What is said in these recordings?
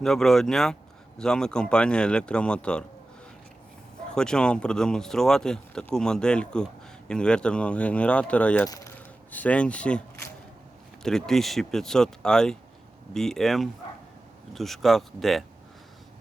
Доброго дня! З вами компанія Електромотор. Хочемо вам продемонструвати таку модельку інверторного генератора, як Sensi 3500i BM в дужках D.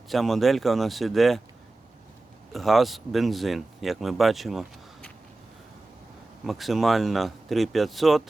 Ця моделька у нас іде газ-бензин. Як ми бачимо, максимально 3500,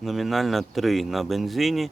номінально 3 на бензині,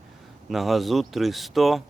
на газу 300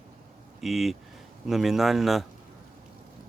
і номінально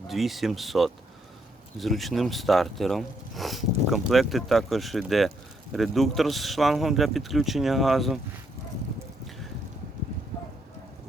2700 з ручним стартером. В комплекті також йде редуктор з шлангом для підключення газу.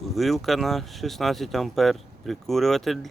Вилка на 16 А, прикурюватель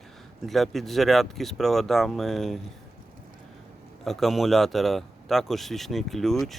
для підзарядки з проводами акумулятора, також свічний ключ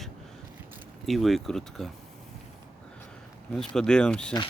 і викрутка. Ось подивимося.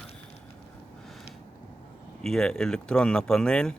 Є електронна панель,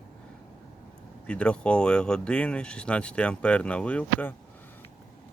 підраховує години, 16 амперна вилка.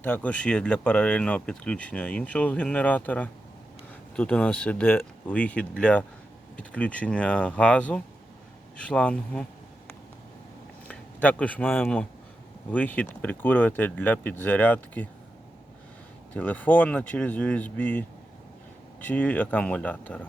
Також є для паралельного підключення іншого генератора. Тут у нас іде вихід для підключення газу шлангу. Також маємо вихід прикурюватель для підзарядки телефона через USB чи акумулятора.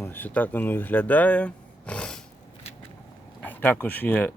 Ось так він виглядає. Також є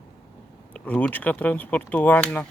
ручка транспортувальна,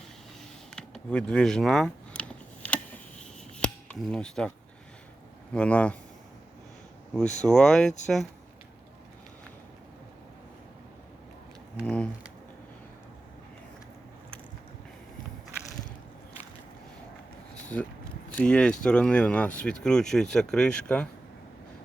видвіжна. Ось так вона висувається. З цієї сторони у нас відкручується кришка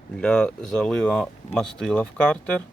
для залива мастила в картер.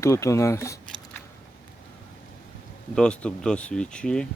Тут у нас доступ до свічі.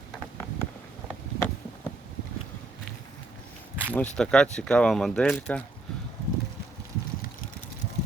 Ось така цікава моделька.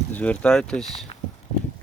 Звертайтесь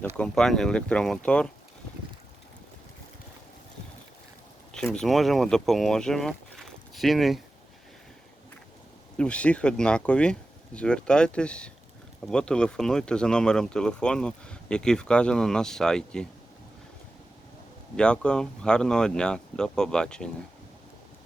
до компанії Електромотор. Чим зможемо, допоможемо. Ціни у всіх однакові. Звертайтесь або телефонуйте за номером телефону, який вказано на сайті. Дякую, гарного дня, до побачення.